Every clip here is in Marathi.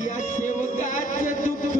सेवकाच दुःख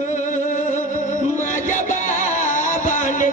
माझ्या बाबाने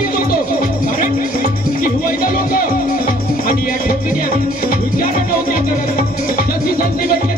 दाखवून देतो कारण ती लोक आणि या ठोकऱ्या विचार नव्हत्या करत. जशी संधी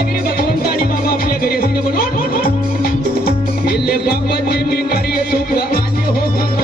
लेकरी भगवान ताणी बाबा आपल्या घरी असते म्हणून गेले बाबा ते मी कार्य चुकलं आले हो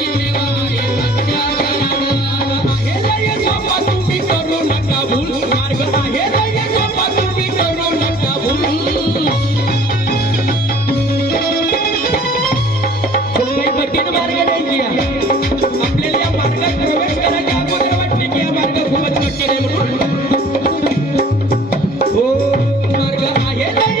गेले